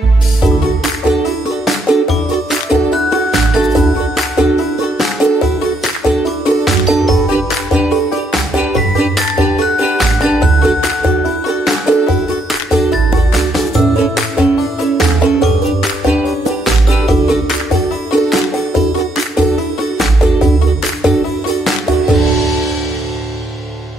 Bye.